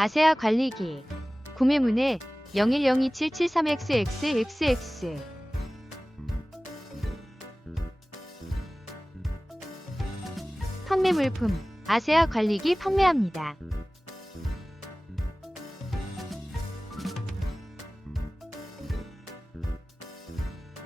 아세아 관리기. 구매문의 01027773XXXX 판매 물품 아세아 관리기 판매합니다.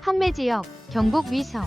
판매 지역 경북 위성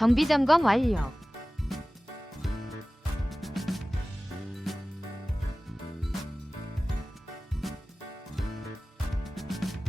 정비 점검 완료.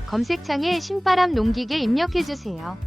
검색창에 신바람 농기계 입력해주세요.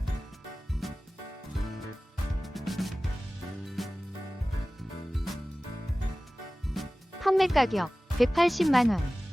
판매 가격 180만원.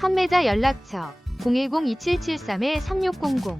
판매자 연락처 010-2773-3600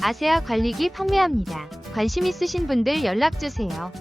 아세아 관리기 판매합니다. 관심 있으신 분들 연락주세요.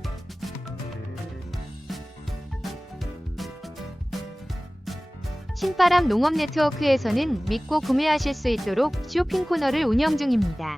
신바람 농업 네트워크에서는 믿고 구매하실 수 있도록 쇼핑 코너를 운영 중입니다.